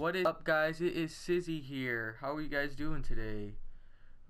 What is up guys, it is Sizzy here. How are you guys doing today?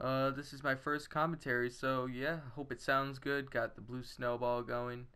Uh, this is my first commentary, so yeah, hope it sounds good. Got the blue snowball going.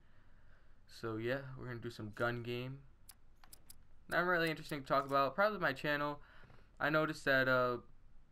So yeah, we're gonna do some gun game. Not really interesting to talk about. Probably my channel. I noticed that, uh,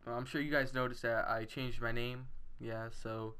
I'm sure you guys noticed that I changed my name. Yeah, so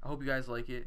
I hope you guys like it.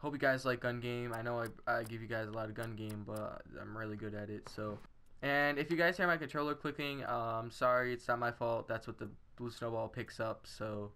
Hope you guys like gun game. I know I, I give you guys a lot of gun game, but I'm really good at it, so and if you guys hear my controller clicking, um, sorry, it's not my fault. That's what the blue snowball picks up. So,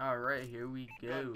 all right, here we go.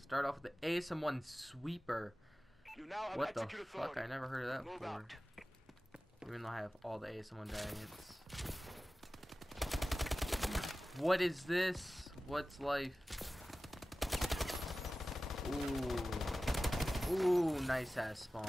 Start off with the ASM1 sweeper. what the fuck? I never heard of that before. Out. Even though I have all the ASM1 variants. What is this? What's life? Ooh. Ooh, nice ass spawn.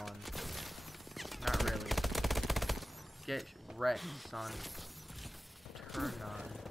Not really. Get wrecked, son. Turn on.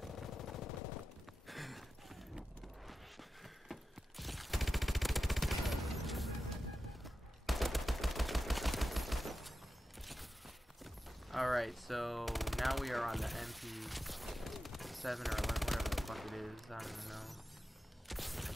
Alright, so now we are on the MP7 or 11, whatever the fuck it is, I don't know.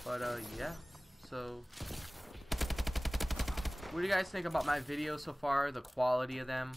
But uh, yeah, so what do you guys think about my videos so far, the quality of them?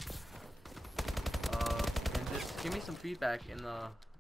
Uh, and just give me some feedback in the,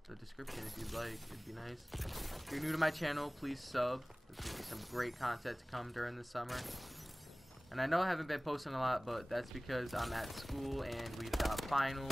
the description if you'd like. It'd be nice. If you're new to my channel, please sub. There's going to be some great content to come during the summer. And I know I haven't been posting a lot, but that's because I'm at school and we've got finals.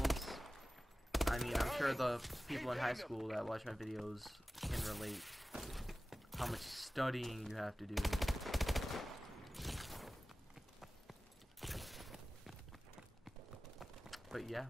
I mean, I'm sure the people in high school that watch my videos can relate how much studying you have to do. But yeah.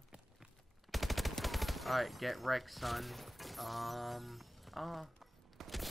Alright, get wrecked, son. Um, uh,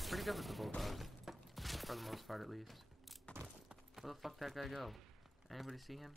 pretty good with the bulldog. For the most part, at least. Where the fuck that guy go? Anybody see him?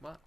What?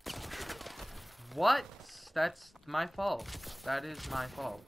What? That's my fault. That is my fault.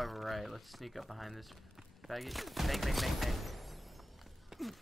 Alright, let's sneak up behind this faggot. Bang, bang, bang, bang.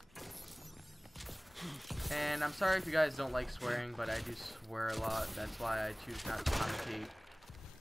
And I'm sorry if you guys don't like swearing, but I do swear a lot. That's why I choose not to commentate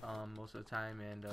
um, most of the time. And uh,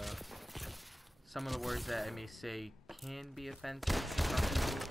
some of the words that I may say can be offensive to some people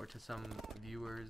or to some viewers.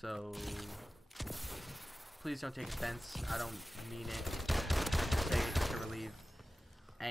So please don't take offense. I don't mean it. I say it to relieve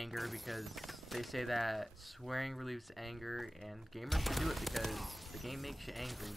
anger because they say that swearing relieves anger and gamers should do it because the game makes you angry.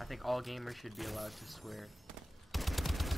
I think all gamers should be allowed to swear.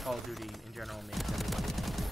Call of Duty in general makes everybody angry.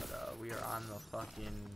But uh, we are on the fucking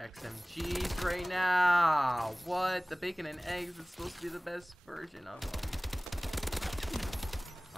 XMGs right now. What? The bacon and eggs is supposed to be the best version of them.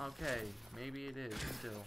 Okay, maybe it is still.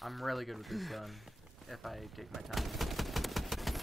I'm really good with this gun if I take my time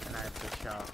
and I have good shot.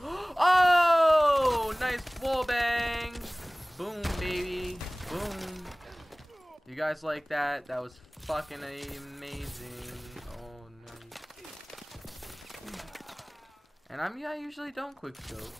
oh! Nice! Boom, baby. Boom. You guys like that? That was fucking amazing. Oh. And I mean, I usually don't quick scope.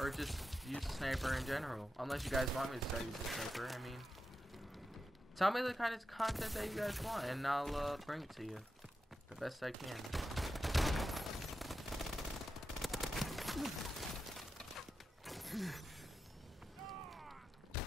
Or just use a sniper in general. Unless you guys want me to start using sniper. I mean, tell me the kind of content that you guys want. And I'll uh, bring it to you. The best I can.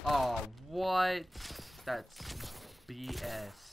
Oh, what? That's BS.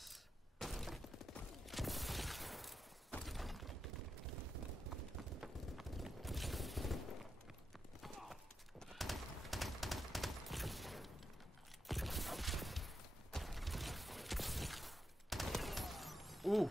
Ooh.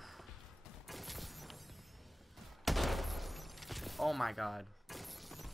Oh my god.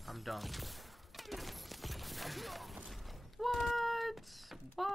I'm done. What? What?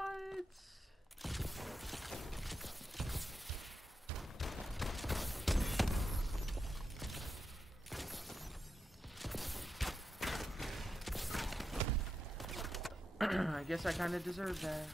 I guess I kind of deserve that.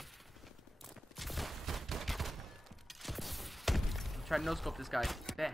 I'm to no-scope this guy. Bang.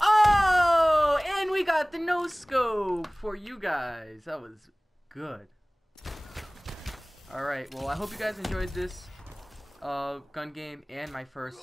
Oh! And we got the no-scope for you guys. That was good. Alright, well, I hope you guys enjoyed this uh, gun game and my first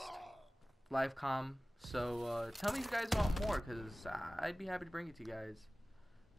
live com. So, uh, tell me if you guys want more, because I'd be happy to bring it to you guys.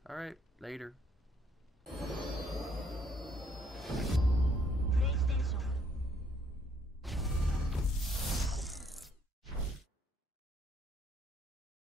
Alright, later.